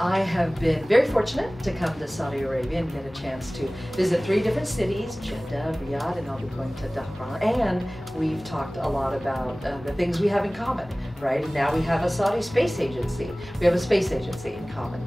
I have been very fortunate to come to Saudi Arabia and get a chance to visit three different cities, Jeddah, Riyadh, and I'll be going to Dhahran. And we've talked a lot about uh, the things we have in common, right? Now we have a Saudi space agency. We have a space agency in common.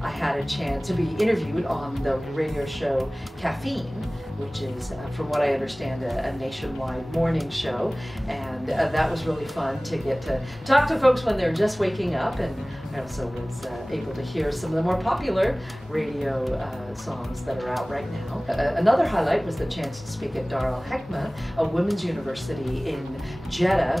I had a chance to be interviewed on the radio show Caffeine, which is, uh, from what I understand, a, a nationwide morning show. And uh, that was really fun to get to talk to folks when they're just waking up. And I also was uh, able to hear some of the more popular radio uh, songs that are out right now. Uh, another highlight was the chance to speak at Dar al Hekma, a women's university in Jeddah,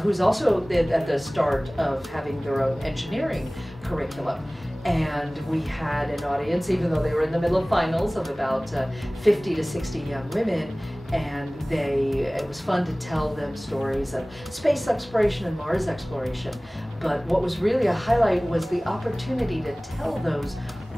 who's also at the start of having their own engineering curriculum and we had an audience, even though they were in the middle of finals, of about uh, 50 to 60 young women, and they it was fun to tell them stories of space exploration and Mars exploration. But what was really a highlight was the opportunity to tell those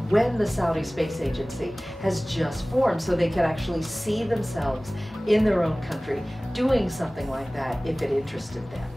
when the Saudi Space Agency has just formed so they could actually see themselves in their own country doing something like that if it interested them.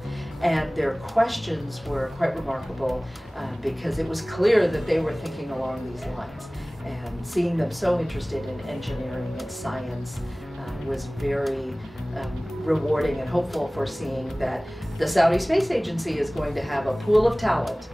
And their questions were quite remarkable uh, because it was clear that they were thinking along these lines. And seeing them so interested in engineering and science uh, was very um, rewarding and hopeful for seeing that the Saudi Space Agency is going to have a pool of talent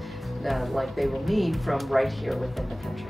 uh, like they will need from right here within the country.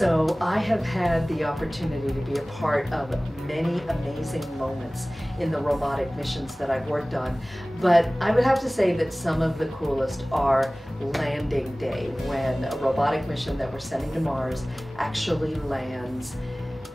So I have had the opportunity to be a part of many amazing moments in the robotic missions that I've worked on. But I would have to say that some of the coolest are landing day, when a robotic mission that we're sending to Mars actually lands.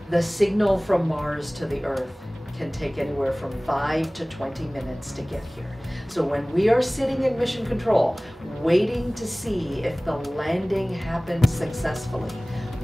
The signal from Mars to the Earth can take anywhere from 5 to 20 minutes to get here. So when we are sitting in mission control, waiting to see if the landing happens successfully,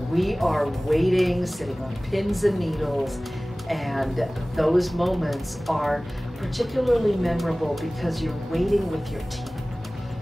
we are waiting, sitting on pins and needles, and those moments are particularly memorable because you're waiting with your team.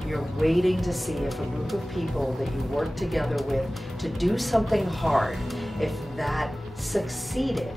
You're waiting to see if a group of people that you work together with to do something hard, if that succeeded.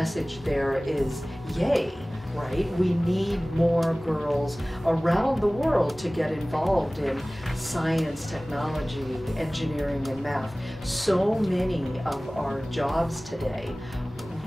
Message there is yay right? We need more girls around the world to get involved in science, technology, engineering, and math. So many of our jobs today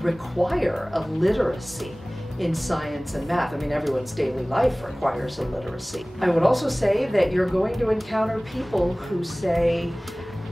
require a literacy in science and math. I mean, everyone's daily life requires a literacy. I would also say that you're going to encounter people who say,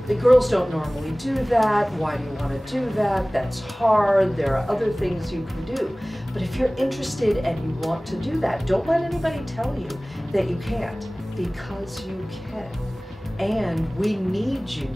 the girls don't normally do that. Why do you want to do that? That's hard. There are other things you can do. But if you're interested and you want to do that, don't let anybody tell you that you can't because you can. And we need you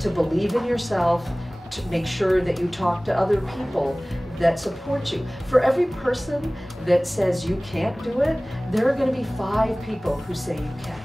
to believe in yourself, to make sure that you talk to other people that support you. For every person that says you can't do it, there are going to be five people who say you can.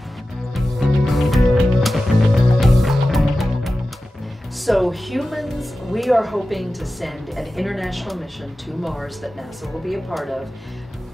So humans, we are hoping to send an international mission to Mars that NASA will be a part of,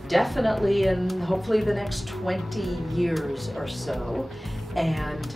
definitely in hopefully the next 20 years or so. And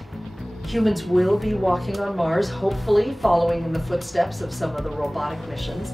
humans will be walking on Mars, hopefully following in the footsteps of some of the robotic missions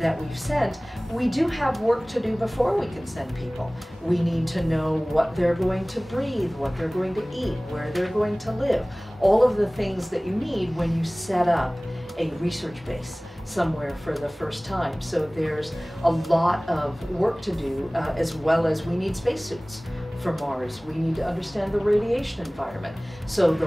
that we've sent, we do have work to do before we can send people. We need to know what they're going to breathe, what they're going to eat, where they're going to live, all of the things that you need when you set up a research base somewhere for the first time. So there's a lot of work to do uh, as well as we need spacesuits for Mars. We need to understand the radiation environment. So the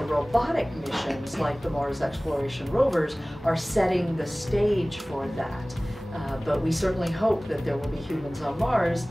robotic missions like the Mars exploration rovers are setting the stage for that. But we certainly hope that there will be humans on Mars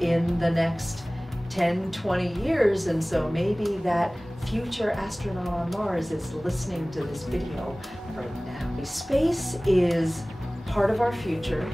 in the next 10, 20 years, and so maybe that future astronaut on Mars is listening to this video right now. Space is part of our future.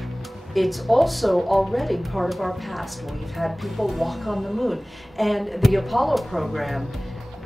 It's also already part of our past. We've had people walk on the moon, and the Apollo program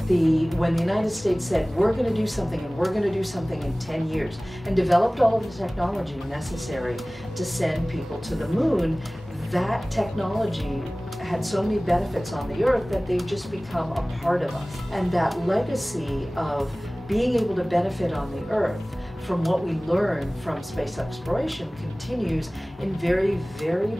the when the United States said we're going to do something and we're going to do something in 10 years and developed all of the technology necessary to send people to the moon, that technology had so many benefits on the earth that they've just become a part of us. And that legacy of being able to benefit on the earth from what we learn from space exploration continues in very varied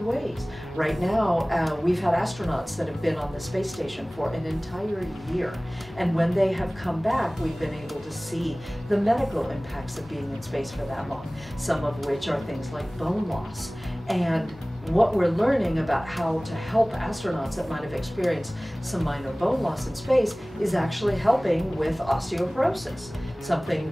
ways. Right now, uh, we've had astronauts that have been on the space station for an entire year. And when they have come back, we've been able to see the medical impacts of being in space for that long, some of which are things like bone loss. And what we're learning about how to help astronauts that might have experienced some minor bone loss in space is actually helping with osteoporosis, something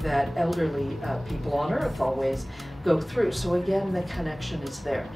that elderly uh, people on Earth always go through. So again, the connection is there.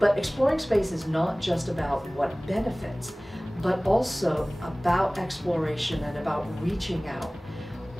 But exploring space is not just about what benefits, but also about exploration and about reaching out.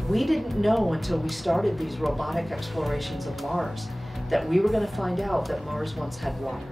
We didn't know until we started these robotic explorations of Mars that we were going to find out that Mars once had water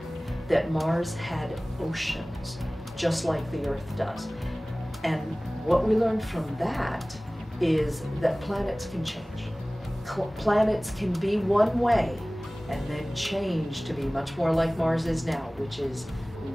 that Mars had oceans, just like the Earth does. And what we learned from that is that planets can change. planets can be one way and then change to be much more like Mars is now, which is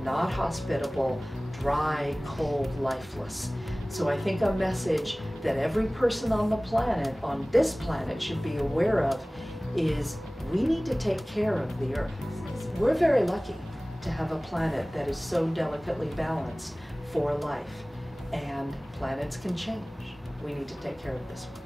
not hospitable, dry, cold, lifeless. So I think a message that every person on the planet, on this planet, should be aware of is we need to take care of the Earth. We're very lucky to have a planet that is so delicately balanced for life. And planets can change. We need to take care of this one.